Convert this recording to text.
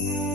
you